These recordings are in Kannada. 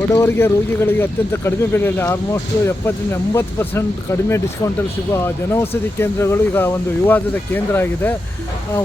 ಬಡವರಿಗೆ ರೋಗಿಗಳಿಗೆ ಅತ್ಯಂತ ಕಡಿಮೆ ಬೆಲೆಯಲ್ಲಿ ಆಲ್ಮೋಸ್ಟ್ ಎಪ್ಪತ್ತರಿಂದ ಎಂಬತ್ತು ಪರ್ಸೆಂಟ್ ಕಡಿಮೆ ಡಿಸ್ಕೌಂಟಲ್ಲಿ ಸಿಗುವ ಜನೌಷಧಿ ಕೇಂದ್ರಗಳು ಈಗ ಒಂದು ವಿವಾದದ ಕೇಂದ್ರ ಆಗಿದೆ.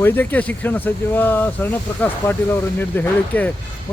ವೈದ್ಯಕೀಯ ಶಿಕ್ಷಣ ಸಚಿವ ಶರಣಪ್ರಕಾಶ್ ಪಾಟೀಲ್ ಅವರು ನೀಡಿದ ಹೇಳಿಕೆ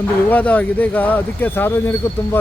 ಒಂದು ವಿವಾದವಾಗಿದೆ. ಈಗ ಅದಕ್ಕೆ ಸಾರ್ವಜನಿಕರು ತುಂಬ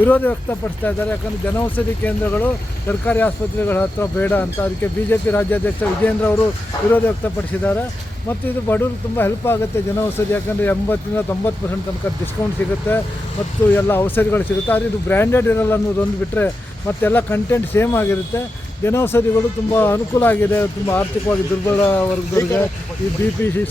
ವಿರೋಧ ವ್ಯಕ್ತಪಡಿಸ್ತಾ ಇದ್ದಾರೆ. ಯಾಕಂದರೆ ಜನೌಷಧಿ ಕೇಂದ್ರಗಳು ಸರ್ಕಾರಿ ಆಸ್ಪತ್ರೆಗಳ ಹತ್ರ ಬೇಡ ಅಂತ. ಅದಕ್ಕೆ ಬಿ ಜೆ ಪಿ ರಾಜ್ಯಾಧ್ಯಕ್ಷ ವಿಜೇಂದ್ರ ಅವರು ವಿರೋಧ ವ್ಯಕ್ತಪಡಿಸಿದ್ದಾರೆ. ಮತ್ತು ಇದು ಬಡವ್ರಿಗೆ ತುಂಬ ಹೆಲ್ಪ್ ಆಗುತ್ತೆ ಜನೌಷಧಿ, ಯಾಕಂದರೆ ಎಂಬತ್ತರಿಂದ ತೊಂಬತ್ತು ಪರ್ಸೆಂಟ್ ತನಕ ಡಿಸ್ಕೌಂಟ್ ಸಿಗುತ್ತೆ ಮತ್ತು ಎಲ್ಲ ಔಷಧಿಗಳು ಸಿಗುತ್ತೆ. ಆದರೆ ಇದು ಬ್ರ್ಯಾಂಡೆಡ್ ಇರಲ್ಲ ಅನ್ನೋದೊಂದು ಬಿಟ್ಟರೆ ಮತ್ತೆಲ್ಲ ಕಂಟೆಂಟ್ ಸೇಮ್ ಆಗಿರುತ್ತೆ. ಜನೌಷಧಿಗಳು ತುಂಬ ಅನುಕೂಲ ಆಗಿದೆ, ತುಂಬ ಆರ್ಥಿಕವಾಗಿ ದುರ್ಬಲ ವರ್ಗದವ್ರಿಗೆ. ಈ ಬಿ ಪಿ ಸಿ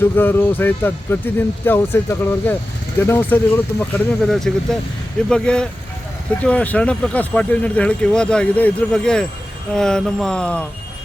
ಶುಗರು ಸಹಿತ ಪ್ರತಿನಿತ್ಯ ಔಷಧಿ ತಗೊಳ್ಳೋರಿಗೆ ಜನೌಷಧಿಗಳು ತುಂಬ ಕಡಿಮೆ ಬೆಲೆ ಸಿಗುತ್ತೆ. ಈ ಬಗ್ಗೆ ಸಚಿವ ಶರಣಪ್ರಕಾಶ್ ಪಾಟೀಲ್ ನೀಡಿದ ಹೇಳಿಕೆ ವಿವಾದ ಆಗಿದೆ. ಇದ್ರ ಬಗ್ಗೆ ನಮ್ಮ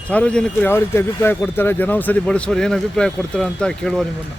ಸಾರ್ವಜನಿಕರು ಯಾವ ರೀತಿ ಅಭಿಪ್ರಾಯ ಕೊಡ್ತಾರೆ ಜನೌಷಧಿ ಬಳಸುವವರು ಏನು ಅಭಿಪ್ರಾಯ ಕೊಡ್ತಾರೆ ಅಂತ ಕೇಳುವ ನಿಮ್ಮನ್ನು.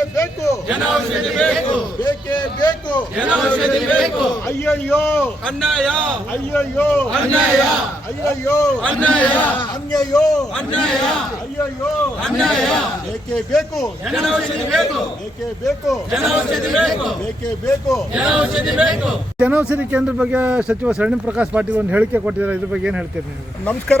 ಬೇಕೇ. ಬೇಕು ಜನೌಷಧಿ ಬೇಕು. ಬೇಕೇ ಬೇಕು. ಜನೌಷಧಿ ಬೇಕು. ಅಯ್ಯಯ್ಯೋ. ಅನ್ಯಾಯ. ಅಯ್ಯಯ್ಯೋ. ಅನ್ಯಾಯ. ಅಯ್ಯಯ್ಯೋ. ಅನ್ಯಾಯ. ಅನ್ಯಯ್ಯೋ ಅನ್ಯಾಯ. ಅಯ್ಯಯ್ಯೋ. ಅನ್ಯಾಯ. ಬೇಕೇ ಬೇಕು. ಜನೌಷಧಿ ಬೇಕು. ಬೇಕೇ ಬೇಕು. ಜನೌಷಧಿ ಬೇಕು. ಬೇಕೇ ಬೇಕು. ಜನೌಷಧಿ ಬೇಕು. ಜನೌಷಧಿ ಕೇಂದ್ರ ಬಗ್ಗೆ ಸಚಿವ ಶರಣಪ್ರಕಾಶ್ ಪಾಟೀಲ್ ಒಂದು ಹೇಳಿಕೆ ಕೊಟ್ಟಿದ್ದಾರೆ. ಇದ್ರ ಬಗ್ಗೆ ಏನು ಹೇಳ್ತೀರಿ ನೀವು? ನಮಸ್ಕಾರ.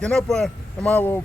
ಜನ ನಮ್ಮ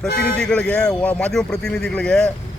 ಪ್ರತಿನಿಧಿಗಳಿಗೆ ವ- ಮಾಧ್ಯಮ ಪ್ರತಿನಿಧಿಗಳಿಗೆ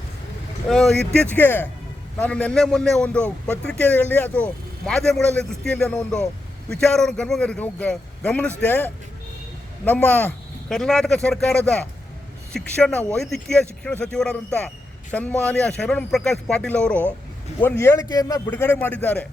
ಇತ್ತೀಚೆಗೆ ನಾನು ನಿನ್ನೆ ಮೊನ್ನೆ ಒಂದು ಪತ್ರಿಕೆಯಲ್ಲಿ ಅದು ಮಾಧ್ಯಮಗಳಲ್ಲಿ ದೃಷ್ಟಿಯಲ್ಲಿ ಅನ್ನೋ ಒಂದು ವಿಚಾರವನ್ನು ಗಮನ ಗಮನಿಸಿದೆ. ನಮ್ಮ ಕರ್ನಾಟಕ ಸರ್ಕಾರದ ಶಿಕ್ಷಣ, ವೈದ್ಯಕೀಯ ಶಿಕ್ಷಣ ಸಚಿವರಾದಂಥ ಸನ್ಮಾನ್ಯ ಶರಣ್ ಪ್ರಕಾಶ್ ಪಾಟೀಲ್ ಅವರು ಒಂದು ಹೇಳಿಕೆಯನ್ನು ಬಿಡುಗಡೆ ಮಾಡಿದ್ದಾರೆ.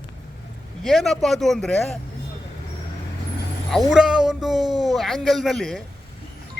ಏನಪ್ಪ ಅದು ಅಂದರೆ, ಅವರ ಒಂದು ಆ್ಯಂಗಲ್ನಲ್ಲಿ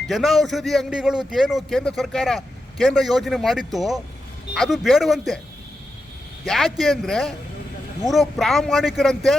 ಜನೌಷಧಿ ಅಂಗಡಿಗಳು ಏನು ಕೇಂದ್ರ ಸರ್ಕಾರ ಕೇಂದ್ರ ಯೋಜನೆ ಮಾಡಿತ್ತು ಅದು ಬೇಡವಂತೆ. ಯಾಕೆ ಅಂದರೆ ಇವರು ಪ್ರಾಮಾಣಿಕರಂತೆ,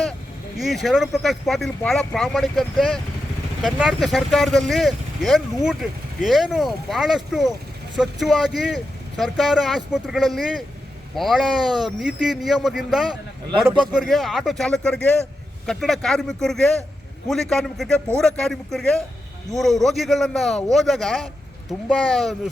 ಈ ಶರಣ ಪ್ರಕಾಶ್ ಪಾಟೀಲ್ ಭಾಳ ಪ್ರಾಮಾಣಿಕಂತೆ ಕರ್ನಾಟಕ ಸರ್ಕಾರದಲ್ಲಿ ಏನು ಲೂಟ್ ಏನು ಭಾಳಷ್ಟು ಸ್ವಚ್ಛವಾಗಿ ಸರ್ಕಾರ ಆಸ್ಪತ್ರೆಗಳಲ್ಲಿ ಭಾಳ ನೀತಿ ನಿಯಮದಿಂದ ಬಡಬಗ್ಗರಿಗೆ, ಆಟೋ ಚಾಲಕರಿಗೆ, ಕಟ್ಟಡ ಕಾರ್ಮಿಕರಿಗೆ, ಕೂಲಿ ಕಾರ್ಮಿಕರಿಗೆ, ಪೌರ ಕಾರ್ಮಿಕರಿಗೆ ಇವರು ರೋಗಿಗಳನ್ನು ಹೋದಾಗ ತುಂಬ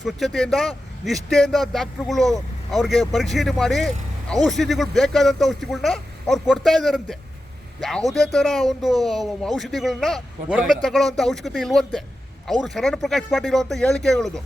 ಸ್ವಚ್ಛತೆಯಿಂದ ನಿಷ್ಠೆಯಿಂದ ಡಾಕ್ಟ್ರುಗಳು ಅವ್ರಿಗೆ ಪರಿಶೀಲನೆ ಮಾಡಿ ಔಷಧಿಗಳು ಬೇಕಾದಂಥ ಔಷಧಿಗಳನ್ನ ಅವ್ರು ಕೊಡ್ತಾ ಇದ್ದಾರಂತೆ. ಯಾವುದೇ ಥರ ಒಂದು ಔಷಧಿಗಳನ್ನ ಹೊರಗಡೆ ತಗೊಳ್ಳೋವಂಥ ಅವಶ್ಯಕತೆ ಇಲ್ವಂತೆ. ಅವರು ಶರಣ ಪ್ರಕಾಶ್ ಪಾಟೀಲ್ ಅಂತ ಹೇಳಿಕೆ ಹೇಳೋದು.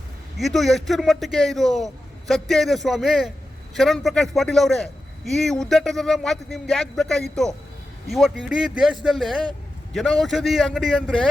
ಇದು ಎಷ್ಟರ ಮಟ್ಟಿಗೆ ಇದು ಸತ್ಯ ಇದೆ ಸ್ವಾಮಿ? ಶರಣ್ ಪ್ರಕಾಶ್ ಪಾಟೀಲ್ ಅವರೇ ಈ ಉದ್ದಟದ ಮಾತು ನಿಮ್ಗೆ ಯಾಕೆ ಬೇಕಾಗಿತ್ತು? ಇವತ್ತು ಇಡೀ ದೇಶದಲ್ಲೇ ಜನೌಷಧಿ ಅಂಗಡಿ ಅಂದರೆ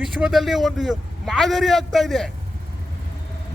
ವಿಶ್ವದಲ್ಲಿ ಒಂದು ಮಾದರಿ ಆಗ್ತಾ ಇದೆ.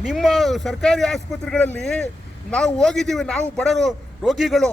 ನಿಮ್ಮ ಸರ್ಕಾರಿ ಆಸ್ಪತ್ರೆಗಳಲ್ಲಿ ನಾವು ಹೋಗಿದ್ದೀವಿ, ನಾವು ಬಡ ರೋಗಿಗಳು,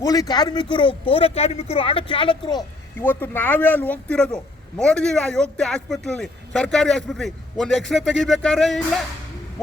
ಕೂಲಿ ಕಾರ್ಮಿಕರು, ಪೌರ ಕಾರ್ಮಿಕರು ಆಟೋ ಚಾಲಕರು. ಇವತ್ತು ನಾವೇ ಅಲ್ಲಿ ಹೋಗ್ತಿರೋದು. ನೋಡಿದೀವಿ ಆ ಯೋಗ್ಯತೆ ಆಸ್ಪತ್ರೆಯಲ್ಲಿ, ಸರ್ಕಾರಿ ಆಸ್ಪತ್ರೆ. ಒಂದು ಎಕ್ಸ್ರೇ ತೆಗಿಬೇಕಾದ್ರೆ ಇಲ್ಲ,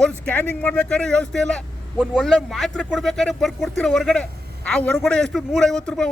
ಒಂದು ಸ್ಕ್ಯಾನಿಂಗ್ ಮಾಡ್ಬೇಕಾದ್ರೆ ವ್ಯವಸ್ಥೆ ಇಲ್ಲ, ಒಂದು ಒಳ್ಳೆ ಮಾತ್ರೆ ಕೊಡ್ಬೇಕಾದ್ರೆ ಬರ್ಕೊಡ್ತೀರ ಹೊರಗಡೆ. ಆ ಹೊರಗಡೆ ಎಷ್ಟು? ನೂರೈವತ್ತು ರೂಪಾಯಿ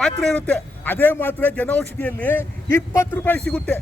ಮಾತ್ರೆ ಇರುತ್ತೆ. ಅದೇ ಮಾತ್ರೆ ಜನೌಷಧಿಯಲ್ಲಿ ಇಪ್ಪತ್ತು ರೂಪಾಯಿ ಸಿಗುತ್ತೆ.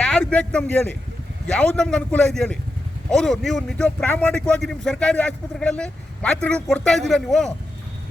ಯಾರು ಬೇಕು ನಮ್ಗೆ ಹೇಳಿ. ಯಾವ್ದು ನಮ್ಗೆ ಅನುಕೂಲ ಇದೆ ಹೇಳಿ. ಹೌದು, ನೀವು ನಿಜ ಪ್ರಾಮಾಣಿಕವಾಗಿ ನಿಮ್ಮ ಸರ್ಕಾರಿ ಆಸ್ಪತ್ರೆಗಳಲ್ಲಿ ಮಾತ್ರೆಗಳು ಕೊಡ್ತಾ ಇದ್ದೀರಾ ನೀವು?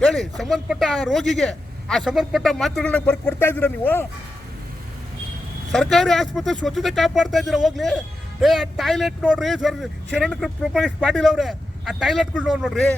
ಹೇಳಿ, ಸಂಬಂಧಪಟ್ಟ ಆ ರೋಗಿಗೆ ಆ ಸಂಬಂಧಪಟ್ಟ ಮಾತ್ರೆಗಳನ್ನ ಬರ್, ಕೊಡ್ತಾ ಇದ್ದೀರಾ ನೀವು? ಸರ್ಕಾರಿ ಆಸ್ಪತ್ರೆ ಸ್ವಚ್ಛತೆ ಕಾಪಾಡ್ತಾ ಇದ್ದೀರಾ ಹೋಗ್ಲಿ? ಏ, ಆ ಟಾಯ್ಲೆಟ್ ನೋಡ್ರಿ, ಸರ್ ಶರಣ್ ಪ್ರಕಾಶ್ ಪಾಟೀಲ್ ಅವರೇ, ಆ ಟಾಯ್ಲೆಟ್ಗಳು ನೋಡಿ ನೋಡ್ರಿ.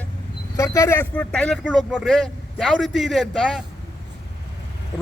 ಸರ್ಕಾರಿ ಆಸ್ಪತ್ರೆ ಟಾಯ್ಲೆಟ್ಗಳು ಹೋಗಿ ನೋಡ್ರಿ. ಯಾವ ರೀತಿ ಇದೆ ಅಂತ?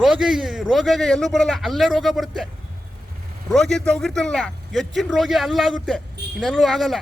ರೋಗಿ, ರೋಗಗೆ ಎಲ್ಲೂ ಬರಲ್ಲ, ಅಲ್ಲೇ ರೋಗ ಬರುತ್ತೆ. ರೋಗಿ ಹೋಗಿರ್ತಾರಲ್ಲ, ಹೆಚ್ಚಿನ ರೋಗಿ ಅಲ್ಲಾಗುತ್ತೆ ಇನ್ನೆಲ್ಲೂ ಆಗಲ್ಲ.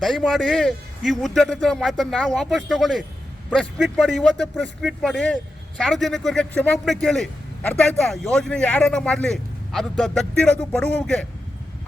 ದಯಮಾಡಿ ಈ ಉದ್ದಟದ ಮಾತನ್ನ ವಾಪಸ್ ತಗೊಳ್ಳಿ. ಪ್ರೆಸ್ ಮೀಟ್ ಮಾಡಿ, ಇವತ್ತೇ ಪ್ರೆಸ್ ಮೀಟ್ ಮಾಡಿ, ಸಾರ್ವಜನಿಕರಿಗೆ ಕ್ಷಮಾಪಣೆ ಕೇಳಿ. ಅರ್ಥ ಆಯ್ತಾ? ಯೋಜನೆ ಯಾರನ್ನ ಮಾಡಲಿ? ಅದು ದ- ದಗ್ತಿರೋದು ಬಡವರಿಗೆ.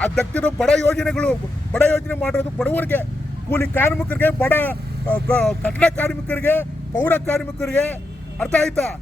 ಆ ದಗ್ತಿರೋ ಬಡ ಯೋಜನೆಗಳು, ಬಡ ಯೋಜನೆ ಮಾಡಿರೋದು ಬಡವರಿಗೆ. ಕೂಲಿ ಕಾರ್ಮಿಕರಿಗೆ, ಬಡ ಕಟ್ಟಡ ಕಾರ್ಮಿಕರಿಗೆ, ಪೌರ ಕಾರ್ಮಿಕರಿಗೆ. ಅರ್ಥ ಆಯ್ತಾ?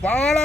ಬಹಳ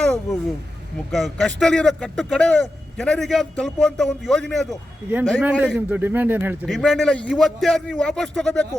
ಕಷ್ಟದಲ್ಲಿರೋ ಕಟ್ಟು ಕಡೆ ಜನರಿಗೆ ಅದು ತಲುಪುವಂತ ಒಂದು ಯೋಜನೆ ಅದು. ಡಿಮ್ಯಾಂಡ್ ಡಿಮ್ಯಾಂಡ್ ಏನು ಹೇಳ್ತೀರಿ? ಡಿಮ್ಯಾಂಡ್ ಇಲ್ಲ. ಇವತ್ತೇ ಅದು ನೀವು ವಾಪಸ್ ತಗೋಬೇಕು.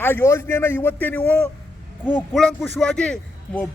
ಆ ಯೋಜನೆನ ಇವತ್ತೇ ನೀವು ಕು- ಕೂಲಂಕುಷವಾಗಿ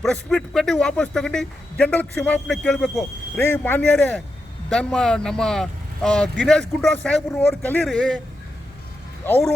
ಪ್ರೆಸ್ ಮೀಟ್ ಕಟ್ಟಿ ವಾಪಸ್ ತಗೊಂಡು ಜನರಲ್ ಕ್ಷಮಾಪಣೆ ಕೇಳಬೇಕು. ರೀ ಮಾನ್ಯರೇ ನಮ್ಮ ನಮ್ಮ ದಿನೇಶ್ ಗುಂಡ್ರಾವ್ ಸಾಹೇಬ್ರು ನೋಡಿ ಕಲೀರಿ. ಅವರು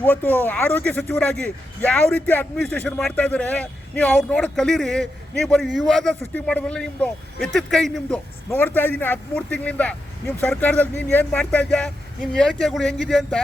ಇವತ್ತು ಆರೋಗ್ಯ ಸಚಿವರಾಗಿ ಯಾವ ರೀತಿ ಅಡ್ಮಿನಿಸ್ಟ್ರೇಷನ್ ಮಾಡ್ತಾ ಇದ್ದಾರೆ ನೀವು ಅವ್ರು ನೋಡಿ ಕಲೀರಿ. ನೀವು ಬರೀ ವಿವಾದ ಸೃಷ್ಟಿ ಮಾಡೋದ್ರಲ್ಲಿ ನಿಮ್ಮದು ಎತ್ತಿದ ಕೈ ನಿಮ್ಮದು ನೋಡ್ತಾ ಇದ್ದೀನಿ ಹದಿಮೂರು ತಿಂಗಳಿಂದ ನಿಮ್ಮ ಸರ್ಕಾರದಲ್ಲಿ ನೀನು ಏನು ಮಾಡ್ತಾ ಇದೆಯಾ? ನಿನ್ನ ಹೇಳಿಕೆಗಳು ಹೆಂಗಿದೆ ಅಂತ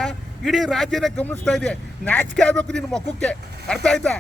ಇಡೀ ರಾಜ್ಯನ ಗಮನಿಸ್ತಾ ಇದೆ. ನಾಚಿಕೆ ಆಗಬೇಕು ನಿನ್ನ ಮಕ್ಕಕ್ಕೆ ಅರ್ಥ ಆಯ್ತಾ?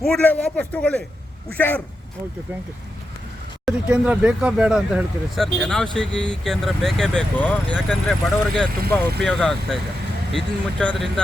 ಕೂಡಲೇ ವಾಪಸ್ ತಗೊಳ್ಳಿ. ಹುಷಾರು. ಓಕೆ ಥ್ಯಾಂಕ್ ಯು ಕೇಂದ್ರ ಬೇಕಾ ಬೇಡ ಅಂತ ಹೇಳ್ತೀರಿ? ಸರ್ ಜನೌಷಧಿ ಕೇಂದ್ರ ಬೇಕೇ ಬೇಕು. ಯಾಕಂದರೆ ಬಡವರಿಗೆ ತುಂಬ ಉಪಯೋಗ ಆಗ್ತಾ ಇದೆ. ಇದನ್ನ ಮುಚ್ಚೋದ್ರಿಂದ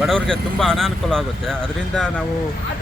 ಬಡವರಿಗೆ ತುಂಬ ಅನಾನುಕೂಲ ಆಗುತ್ತೆ. ಅದರಿಂದ ನಾವು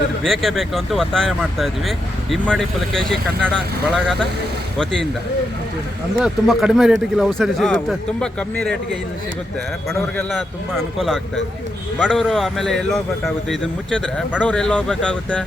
ಇದು ಬೇಕೇ ಬೇಕು ಅಂತ ಒತ್ತಾಯ ಮಾಡ್ತಾ ಇದ್ದೀವಿ. ಇಮ್ಮಡಿ ಪುಲಕೇಶಿ ಕನ್ನಡ ಬಳಗದ ವತಿಯಿಂದ. ಅಂದರೆ ತುಂಬ ಕಡಿಮೆ ರೇಟಿಗೆ ಔಷಧಿ ಸಿಗುತ್ತೆ? ತುಂಬ ಕಮ್ಮಿ ರೇಟ್ಗೆ ಇಲ್ಲಿ ಸಿಗುತ್ತೆ. ಬಡವರಿಗೆಲ್ಲ ತುಂಬ ಅನುಕೂಲ ಆಗ್ತಾ ಇದೆ. ಬಡವರು ಆಮೇಲೆ ಎಲ್ಲೋಗ್ಬೇಕಾಗುತ್ತೆ ಇದನ್ನು ಮುಚ್ಚಿದ್ರೆ ಬಡವರು ಎಲ್ಲಿ ಹೋಗ್ಬೇಕಾಗುತ್ತೆ?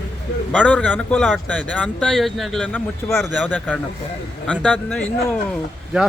ಬಡವ್ರಿಗೆ ಅನುಕೂಲ ಆಗ್ತಾ ಇದೆ. ಅಂಥ ಯೋಜನೆಗಳನ್ನು ಮುಚ್ಚಬಾರ್ದು ಯಾವುದೇ ಕಾರಣಕ್ಕೂ. ಅಂಥದ್ದನ್ನ ಇನ್ನೂ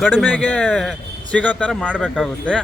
ಕಡಿಮೆಗೆ ಸಿಗೋ ಥರ ಮಾಡಬೇಕಾಗುತ್ತೆ.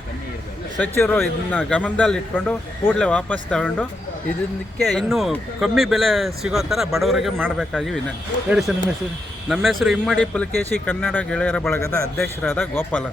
ಸಚಿವರು ಇದನ್ನ ಗಮನದಲ್ಲಿ ಇಟ್ಕೊಂಡು ಕೂಡಲೇ ವಾಪಸ್ ತಗೊಂಡು ಇದಕ್ಕೆ ಇನ್ನೂ ಕಮ್ಮಿ ಬೆಲೆ ಸಿಗೋ ಥರ ಬಡವರಿಗೆ ಮಾಡಬೇಕಾಗಿ ವಿನಂತಿ. ಹೇಳಿ ಸರ್ ನಿಮ್ಮ ಹೆಸರು? ನಮ್ಮ ಹೆಸರು ಇಮ್ಮಡಿ ಪುಲಕೇಶಿ ಕನ್ನಡ ಗೆಳೆಯರ ಬಳಗದ ಅಧ್ಯಕ್ಷರಾದ ಗೋಪಾಲ.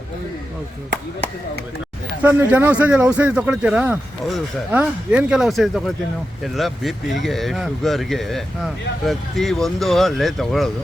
ಸರ್ ನೀವು ಜನೌಷಧಿಯಲ್ಲಿ ಔಷಧಿ ತಗೊಳ್ತೀರಾ? ಹೌದು ಸರ್. ಹಾಂ ಕೆಲ ಔಷಧಿ ತಗೊಳ್ತೀನಿ ನೀವು? ಎಲ್ಲ ಬಿ ಪಿಗೆ ಶುಗರ್ಗೆ ಹಾಂ. ಪ್ರತಿ ಒಂದು ಅಲ್ಲೇ ತಗೊಳ್ಳೋದು.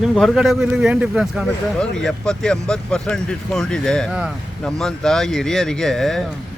ನಿಮ್ಗೆ ಹೊರಗಡೆಗೂ ಇಲ್ಲಿ ಏನು ಡಿಫ್ರೆನ್ಸ್ ಕಾಣುತ್ತೆ? ಅವರು ಎಪ್ಪತ್ತು ಎಂಬತ್ತು ಪರ್ಸೆಂಟ್ ಡಿಸ್ಕೌಂಟ್ ಇದೆ ನಮ್ಮಂಥ ಹಿರಿಯರಿಗೆ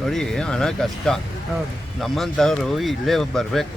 ನೋಡಿ ಹಣ ಕಷ್ಟ. ಹೌದು. ನಮ್ಮಂಥವ್ರು ಇಲ್ಲೇ ಬರಬೇಕು.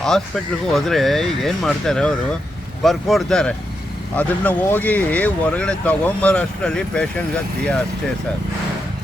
ಹಾಸ್ಪಿಟ್ಲಿಗೆ ಹೋದರೆ ಏನು ಮಾಡ್ತಾರೆ ಅವರು? ಬರ್ಕೊಡ್ತಾರೆ. ಅದನ್ನು ಹೋಗಿ ಹೊರಗಡೆ ತೊಗೊಂಬರೋಷ್ಟರಲ್ಲಿ ಪೇಷಂಟ್ಗೆ ಹತ್ತಿ ಅಷ್ಟೇ ಸರ್.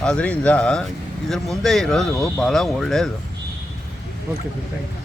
ಅದರಿಂದ ಇದ್ರ ಮುಂದೆ ಇರೋದು ಭಾಳ ಒಳ್ಳೆಯದು ಓಕೆ ಸರ್ ಥ್ಯಾಂಕ್ ಯು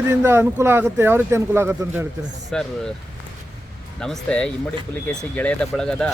ಇದರಿಂದ ಅನುಕೂಲ ಆಗುತ್ತೆ ಯಾವ ರೀತಿ ಅನುಕೂಲ ಆಗುತ್ತೆ ಅಂತ ಹೇಳ್ತೀರಾ? ಸರ್ ನಮಸ್ತೆ, ಇಮ್ಮಡಿ ಪುಲಿಕೇಶಿ ಗೆಳೆಯದ ಬಳಗದ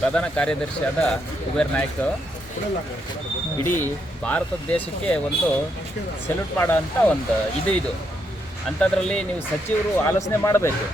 ಪ್ರಧಾನ ಕಾರ್ಯದರ್ಶಿಯಾದ ಕುಬೇರ್ ನಾಯಕ್. ಇಡೀ ಭಾರತ ದೇಶಕ್ಕೆ ಒಂದು ಸೆಲ್ಯೂಟ್ ಮಾಡೋ ಅಂಥ ಒಂದು ಇದು ಇದು. ಅಂಥದ್ರಲ್ಲಿ ನೀವು ಸಚಿವರು ಆಲೋಚನೆ ಮಾಡಬೇಕು.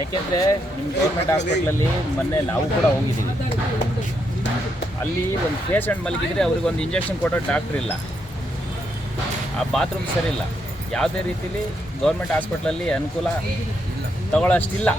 ಯಾಕೆಂದರೆ ನಿಮ್ಮ ಗೌರ್ಮೆಂಟ್ ಹಾಸ್ಪಿಟ್ಲಲ್ಲಿ ಮೊನ್ನೆ ನಾವು ಕೂಡ ಹೋಗಿದ್ದೀವಿ. ಅಲ್ಲಿ ಒಂದು ಪೇಷಂಟ್ ಮಲಗಿದ್ರೆ ಅವ್ರಿಗೊಂದು ಇಂಜೆಕ್ಷನ್ ಕೊಡೋ ಡಾಕ್ಟ್ರ್ ಇಲ್ಲ. ಆ ಬಾತ್ರೂಮ್ ಸರಿ ಇಲ್ಲ ಯಾವುದೇ ರೀತಿಲಿ ಗೌರ್ಮೆಂಟ್ ಹಾಸ್ಪಿಟ್ಲಲ್ಲಿ ಅನುಕೂಲ ತಗೊಳ್ಳೋಷ್ಟಿಲ್ಲ.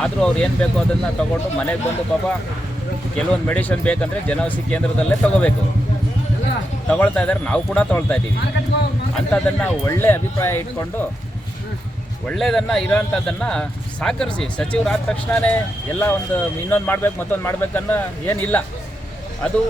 ಆದರೂ ಅವ್ರು ಏನು ಬೇಕೋ ಅದನ್ನು ತಗೊಂಡು ಮನೆಗೆ ಬಂದು ಪಾಪ ಕೆಲವೊಂದು ಮೆಡಿಸಿನ್ ಬೇಕಂದರೆ ಜನೌಷಧಿ ಕೇಂದ್ರದಲ್ಲೇ ತಗೋಬೇಕು. ತಗೊಳ್ತಾ ಇದ್ದಾರೆ ನಾವು ಕೂಡ ತೊಗೊಳ್ತಾ ಇದ್ದೀವಿ. ಅಂಥದ್ದನ್ನು ಒಳ್ಳೆ ಅಭಿಪ್ರಾಯ ಇಟ್ಕೊಂಡು ಒಳ್ಳೆಯದನ್ನು ಇರೋವಂಥದ್ದನ್ನು ಸಹಕರಿಸಿ. ಸಚಿವರಾದ ತಕ್ಷಣವೇ ಎಲ್ಲ ಒಂದು ಇನ್ನೊಂದು ಮಾಡಬೇಕು, ಮತ್ತೊಂದು ಮಾಡಬೇಕನ್ನೋ ಏನಿಲ್ಲ. ಅದು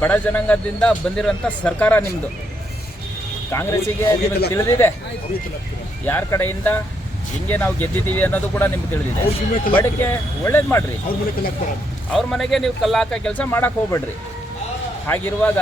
ಬಡ ಜನಾಂಗದಿಂದ ಬಂದಿರೋಂಥ ಸರ್ಕಾರ ನಿಮ್ಮದು ಕಾಂಗ್ರೆಸ್ಸಿಗೆ ನಿಮಗೆ ತಿಳಿದಿದೆ. ಯಾರ ಕಡೆಯಿಂದ? ಹಿಂಗೆ ನಾವು ಗೆದ್ದಿದ್ದೀವಿ ಅನ್ನೋದು ಕೂಡ ನಿಮ್ಗೆ ತಿಳಿದಿದೆ. ಬಡಕೆ ಒಳ್ಳೇದು ಮಾಡ್ರಿ. ಅವ್ರ ಮನೆಗೆ ನೀವು ಕಲ್ಲು ಹಾಕೋ ಕೆಲಸ ಮಾಡಕ್ ಹೋಗ್ಬೇಡ್ರಿ. ಹಾಗಿರುವಾಗ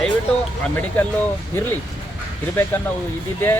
ದಯವಿಟ್ಟು ಆ ಮೆಡಿಕಲ್ಲು ಇರಲಿ. ಇರಬೇಕನ್ನೋ ಇದಿದೆ.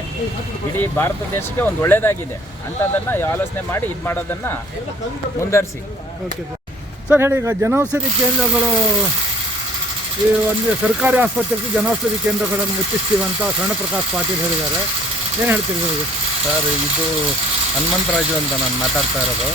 ಇಡೀ ಭಾರತ ದೇಶಕ್ಕೆ ಒಂದು ಒಳ್ಳೇದಾಗಿದೆ ಅಂಥದ್ದನ್ನು ಆಲೋಚನೆ ಮಾಡಿ ಇದು ಮಾಡೋದನ್ನು ಮುಂದರಿಸಿ ಸರ್ ಹೇಳಿ ಈಗ ಜನೌಷಧಿ ಕೇಂದ್ರಗಳು ಈ ಒಂದು ಸರ್ಕಾರಿ ಆಸ್ಪತ್ರೆಗೆ ಜನೌಷಧಿ ಕೇಂದ್ರಗಳನ್ನು ಮುಚ್ಚಿಸ್ತೀವಂತ ಅಂತ ಪ್ರಕಾಶ್ ಪಾಟೀಲ್ ಹೇಳಿದ್ದಾರೆ. ಏನು ಹೇಳ್ತೀರಿ ಸರ್, ಇದು ಹನುಮಂತರಾಜು ಅಂತ ನಾನು ಮಾತಾಡ್ತಾ ಇರೋದು.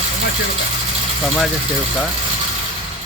ಸಮಾಜ ಸೇವಕ.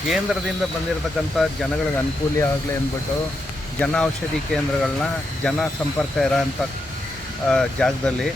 ಕೇಂದ್ರದಿಂದ ಬಂದಿರತಕ್ಕಂಥ ಜನಗಳಿಗೆ ಅನುಕೂಲ ಆಗಲಿ ಅಂದ್ಬಿಟ್ಟು ಜನ ಔಷಧಿ ಕೇಂದ್ರಗಳನ್ನ ಜನ ಸಂಪರ್ಕ ಇರೋಂಥ ಜಾಗದಲ್ಲಿ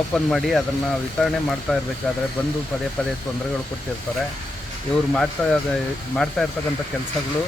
ಓಪನ್ ಮಾಡಿ ಅದನ್ನು ವಿತರಣೆ ಮಾಡ್ತಾ ಇರಬೇಕಾದ್ರೆ ಬಂದು ಪದೇ ಪದೇ ತೊಂದರೆಗಳು ಕೊಡ್ತಿರ್ತಾರೆ ಇವರು ಮಾಡ್ತಾ ಮಾಡ್ತಾ ಇರ್ತಕ್ಕಂಥ ಕೆಲಸಗಳು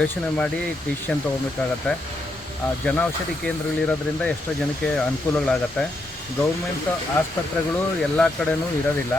ಯೋಚನೆ ಮಾಡಿ ಡಿಸಿಷನ್ ತೊಗೊಬೇಕಾಗತ್ತೆ. ಆ ಜನ ಔಷಧಿ ಕೇಂದ್ರಗಳಿರೋದ್ರಿಂದ ಎಷ್ಟೋ ಜನಕ್ಕೆ ಅನುಕೂಲಗಳಾಗತ್ತೆ. ಗೌರ್ಮೆಂಟ್ ಆಸ್ಪತ್ರೆಗಳು ಎಲ್ಲ ಕಡೆನೂ ಇರೋದಿಲ್ಲ.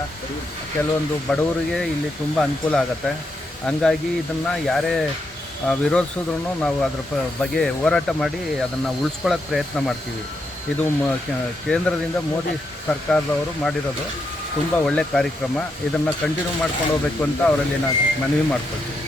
ಕೆಲವೊಂದು ಬಡವರಿಗೆ ಇಲ್ಲಿ ತುಂಬ ಅನುಕೂಲ ಆಗುತ್ತೆ. ಹಂಗಾಗಿ ಇದನ್ನು ಯಾರೇ ವಿರೋಧಿಸಿದ್ರು ನಾವು ಅದ್ರ ಬಗ್ಗೆ ಹೋರಾಟ ಮಾಡಿ ಅದನ್ನು ಉಳಿಸ್ಕೊಳ್ಳೋಕೆ ಪ್ರಯತ್ನ ಮಾಡ್ತೀವಿ. ಇದು ಕೇಂದ್ರದಿಂದ ಮೋದಿ ಸರ್ಕಾರದವರು ಮಾಡಿರೋದು ತುಂಬ ಒಳ್ಳೆ ಕಾರ್ಯಕ್ರಮ. ಇದನ್ನು ಕಂಟಿನ್ಯೂ ಮಾಡ್ಕೊಂಡು ಹೋಗ್ಬೇಕು ಅಂತ ಅವರಲ್ಲಿ ನಾನು ಮನವಿ ಮಾಡ್ಕೊಳ್ತೀವಿ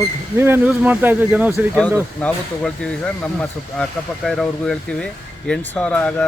ಓಕೆ ನೀವೇನು ಯೂಸ್ ಮಾಡ್ತಾ ಇದ್ದೀವಿ ಜನೌಷಧಿ ಕೇಂದ್ರ ಹೌದು, ನಾವು ತಗೊಳ್ತೀವಿ ಸರ್. ನಮ್ಮ ಸುತ್ತ ಅಕ್ಕಪಕ್ಕ ಇರೋರ್ಗೂ ಹೇಳ್ತೀವಿ. ಎಂಟು ಸಾವಿರ ಆಗ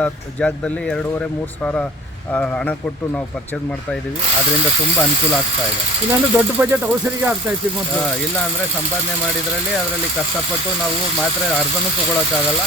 ಜಾಗದಲ್ಲಿ ಎರಡೂವರೆ ಮೂರು ಸಾವಿರ ಆ, ಹಣ ಕೊಟ್ಟು ನಾವು ಪರ್ಚೇಸ್ ಮಾಡ್ತಾ ಇದ್ದೀವಿ ಅದರಿಂದ ತುಂಬ ಅನುಕೂಲ ಆಗ್ತಾ ಇದೆ. ಇಲ್ಲಾಂದ್ರೆ ದೊಡ್ಡ ಬಜೆಟ್ ಔಷಧಿಗೆ ಆಗ್ತಾ ಇತ್ತು ಮೊದಲು ಆ, ಇಲ್ಲ ಅಂದರೆ ಸಂಪಾದನೆ ಮಾಡಿದ್ರಲ್ಲಿ ಅದರಲ್ಲಿ ಕಷ್ಟಪಟ್ಟು ನಾವು ಮಾತ್ರ ಅರ್ಧನೂ ತೊಗೊಳಕ್ಕಾಗಲ್ಲ.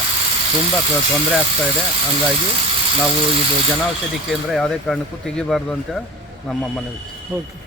ತುಂಬ ತೊಂದರೆ ಆಗ್ತಾ ಇದೆ. ಹಂಗಾಗಿ ನಾವು ಇದು ಜನೌಷಧಿ ಕೇಂದ್ರ ಯಾವುದೇ ಕಾರಣಕ್ಕೂ ತೆಗಿಬಾರ್ದು ಅಂತ ನಮ್ಮ ಮನವಿ ಓಕೆ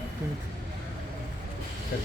ಸರಿ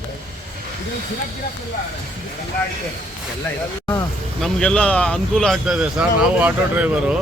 ನಮಗೆಲ್ಲ ಅನುಕೂಲ ಆಗ್ತಾ ಇದೆ ಸರ್. ನಾವು ಆಟೋ ಡ್ರೈವರು.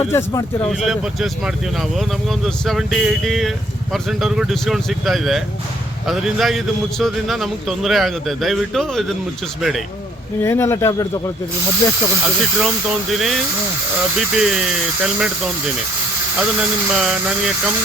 ಪರ್ಚೇಸ್ ಮಾಡ್ತೀರಾ ಇಲ್ಲೇ ಪರ್ಚೇಸ್ ಮಾಡ್ತೀವಿ ನಾವು. ನಮಗೊಂದು ಸೆವೆಂಟಿ ಏಯ್ಟಿ ಪರ್ಸೆಂಟ್ವರೆಗೂ ಡಿಸ್ಕೌಂಟ್ ಸಿಗ್ತಾ ಇದೆ. ಅದರಿಂದಾಗಿ ಇದು ಮುಚ್ಚೋದ್ರಿಂದ ನಮಗೆ ತೊಂದರೆ ಆಗುತ್ತೆ. ದಯವಿಟ್ಟು ಇದನ್ನು ಮುಚ್ಚಿಸ್ಬೇಡಿ. ನೀವು ಏನೆಲ್ಲ ಟ್ಯಾಬ್ಲೆಟ್ ತೊಗೊಳ್ತೀರಿ? ಮೊದಲು ಎಷ್ಟು ತೊಗೊಳ್ತೀರಿ? ಅಸಿಟ್ರೋಮ್ ತೊಗೊತೀನಿ ಬಿ ಪಿ ಟೆಲ್ಮೆಟ್ ತೊಗೊತೀನಿ. ಅದು ನನ್ನ ನನಗೆ ಕಮ್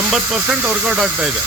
ಎಂಬತ್ತು ಪರ್ಸೆಂಟ್ ವರ್ಕೌಟ್ ಆಗ್ತಾ ಇದೆ.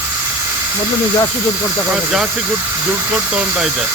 ಮೊದಲು ನೀವು ಜಾಸ್ತಿ ದುಡ್ಡು ಕೊಡ್ತಾ ಜಾಸ್ತಿ ದುಡ್ಡು ದುಡ್ಡು ಕೊಟ್ಟು ತೊಗೊತಾ ಇದ್ದೆ.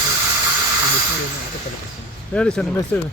ಹೇಳಿ ಸರ್ ನಿಮ್ಮ ಹೆಸರು?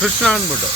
ಕೃಷ್ಣ ಅಂದ್ಬಿಟ್ಟು.